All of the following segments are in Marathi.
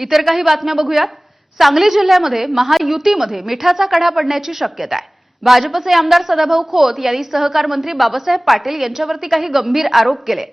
इतर काही बातम्या बघूयात. सांगली जिल्ह्यामध्ये महायुतीमध्ये मिठाचा कढा पडण्याची शक्यता आहे. भाजपचे आमदार सदाभाऊ खोत यांनी सहकार मंत्री बाबासाहेब पाटील यांच्यावरती काही गंभीर आरोप केले.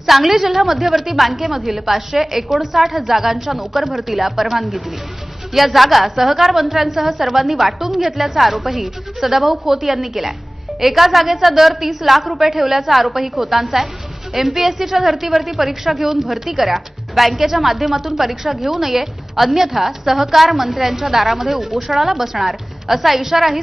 सांगली जिल्हा मध्यवर्ती बँकेमधील पाचशे एकोणसाठ जागांच्या नोकर भरतीला परवानगी दिली. या जागा सहकार मंत्र्यांसह सर्वांनी वाटून घेतल्याचा आरोपही सदाभाऊ खोत यांनी केलाय. एका जागेचा दर तीस लाख रुपये ठेवल्याचा आरोपही खोतांचा आहे. एमपीएससीच्या धर्तीवरती परीक्षा घेऊन भरती करा बँकेच्या माध्यमातून परीक्षा घेऊ नये अन्यथा सहकार मंत्र्यांच्या दारामध्ये उपोषणाला बसणार असा इशाराही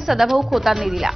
सदाभाऊ खोतांनी दिला.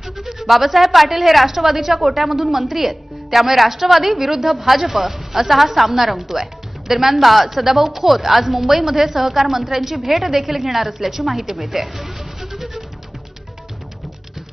बाबासाहेब पाटील हे राष्ट्रवादीच्या कोट्यामधून मंत्री आहेत. त्यामुळे राष्ट्रवादी विरुद्ध भाजप असा हा सामना रंगतोय. दरम्यान सदाभाऊ खोत आज मुंबईमध्ये सहकार मंत्र्यांची भेट देखील घेणार असल्याची माहिती मिळते.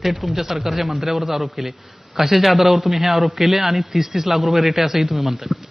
थेट तुमच्या सरकारच्या मंत्र्यावरच आरोप केले. कशाच्या आधारावर तुम्ही हे आरोप केले आणि तीस तीस लाख रुपये रेट आहे असंही तुम्ही म्हणताय?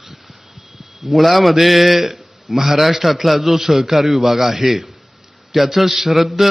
मुळामध्ये महाराष्ट्रातला जो सहकार विभाग आहे त्याचं श्रद्ध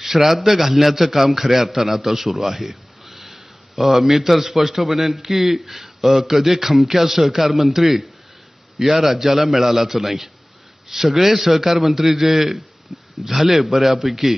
श्राद्ध घालण्याचं काम खऱ्या अर्थानं आता सुरू आहे. मी तर स्पष्ट म्हणेन की कधी खमक्या सहकार मंत्री या राज्याला मिळालाच नाही. सगळे सहकार मंत्री जे झाले बऱ्यापैकी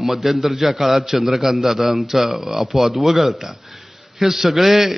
मध्यंतरच्या काळात चंद्रकांत दादांचा अपवाद वगळता हे सगळे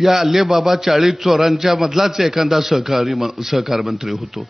या अल्लेबाबा चाळीस चोरांच्या मधलाच एखादा सहकारी म- सहकार मंत्री होतो.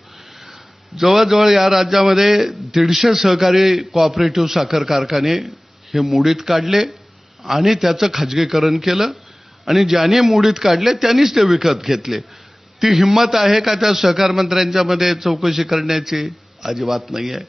जवळजवळ या राज्यामध्ये दीडशे सहकारी कॉपरेटिव्ह साखर कारखाने हे मुडीत काढले आणि त्याचं खाजगीकरण केलं आणि ज्याने मुडीत काढले त्यांनीच ते विकत घेतले. ती हिंमत आहे का त्या सहकार मंत्र्यांच्यामध्ये चौकशी करण्याची? अजिबात नाही आहे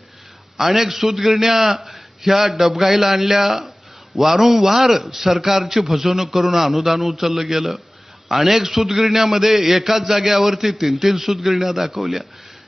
अनेक सूतगिरण्या ह्या डबगाईला आणल्या वारंवार सरकारची फसवणूक करून अनुदान उचललं गेलं. अनेक सुतगिरण्यामध्ये एकाच जाग्यावरती तीन तीन सुतगिरण्या दाखवल्या.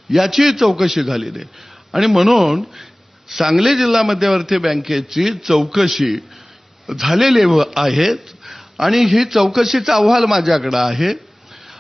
याची चौकशी झाली नाही आणि म्हणून सांगली जिल्हा मध्यवर्ती बँकेची चौकशी झालेली आहेत आणि ही चौकशीचा अहवाल माझ्याकडं आहे.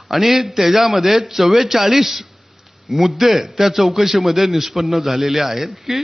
आणि त्याच्यामध्ये चव्वेचाळीस मुद्दे त्या चौकशीमध्ये निष्पन्न झालेले आहेत की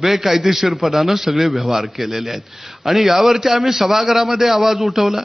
बेकायदेशीरपणानं सगळे व्यवहार केलेले आहेत. आणि यावरती आम्ही सभागृहामध्ये आवाज उठवला.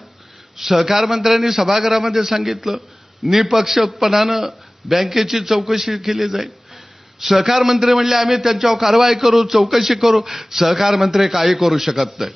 सहकार मंत्र्यांनी सभागृहामध्ये सांगितलं निपक्षपणानं बँकेची चौकशी केली जाईल. सहकार मंत्री म्हणले आम्ही त्यांच्यावर कारवाई करू चौकशी करू. सहकार मंत्री काही करू शकत नाही.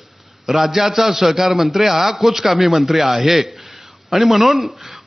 राज्याचा सहकार मंत्री हा कुचकामी मंत्री आहे. आणि म्हणून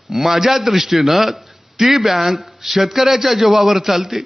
माझ्या दृष्टीनं ती बँक शेतकऱ्याच्या जीवावर चालते.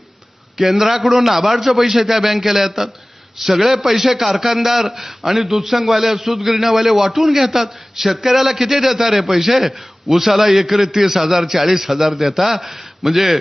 केंद्राकडून नाबार्डचे पैसे त्या बँकेला येतात. सगळे पैसे कारखानदार आणि दूधसंघवाले सूतगिरण्यावाले वाटून घेतात. शेतकऱ्याला किती देतात रे पैसे? उसाला एकरी तीस हजार चाळीस हजार देता. म्हणजे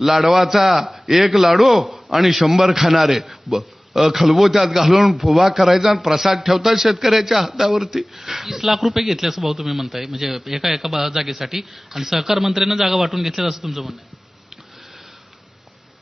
लाडवाचा एक लाडू आणि शंभर खाणारे. ब- खलबोत्यात घालून फुवा करायचा आणि प्रसाद ठेवतात शेतकऱ्याच्या हातावरती. तीस लाख रुपये घेतले असं भाऊ तुम्ही म्हणताय. म्हणजे एका एका जागेसाठी आणि सहकार मंत्र्यांना जागा वाटून घेतल्या असं तुमचं म्हणणं आहे.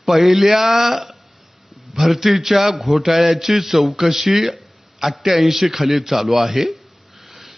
पहिल्या भरतीच्या घोटाळ्याची चौकशी अठ्ठ्याऐंशी खाली चालू आहे.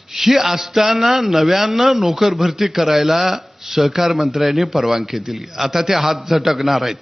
ही असताना नव्यानं नोकर भरती करायला सहकार मंत्र्यांनी परवानगी दिली. आता ते हात झटकणार आहेत.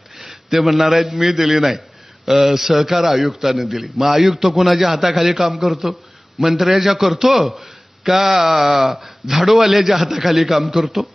ते म्हणणार आहेत मी दिली नाही. सहकार आयुक्ताने दिली. मग आयुक्त कोणाच्या हाताखाली काम करतो? मंत्र्याच्या करतो का झाडूवाल्याच्या हाताखाली काम करतो?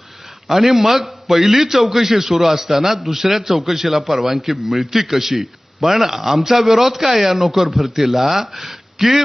आणि मग पहिली चौकशी सुरू असताना दुसऱ्या चौकशीला परवानगी मिळती कशी? पण आमचा विरोध काय या नोकर भरतीला? की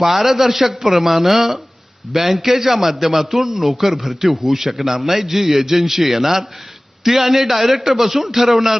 पारदर्शक प्रमाणे बँकेच्या माध्यमातून नोकर भरती होऊ शकणार नाही जी एजन्सी येणार ती आणि डायरेक्टर बसून ठरवणार.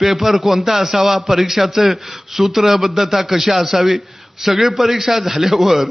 पेपर कोणता असावा परीक्षाचं सूत्रबद्धता कशी असावी सगळी परीक्षा झाल्यावर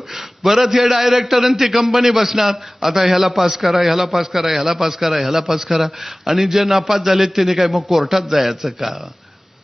परत हे डायरेक्टर आणि ती कंपनी बसणार. आता ह्याला पास करा ह्याला पास करा ह्याला पास करा ह्याला पास करा. आणि जे नापास झालेत त्याने काय मग कोर्टात जायचं का?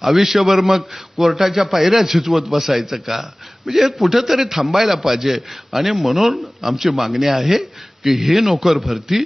आयुष्यभर मग कोर्टाच्या पायऱ्या झिजवत बसायचं का? म्हणजे कुठंतरी थांबायला पाहिजे. आणि म्हणून आमची मागणी आहे की ही नोकर भरती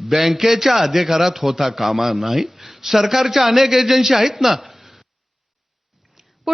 बँकेच्या अधिकारात होता कामा नाही. सरकारच्या अनेक एजन्सी आहेत ना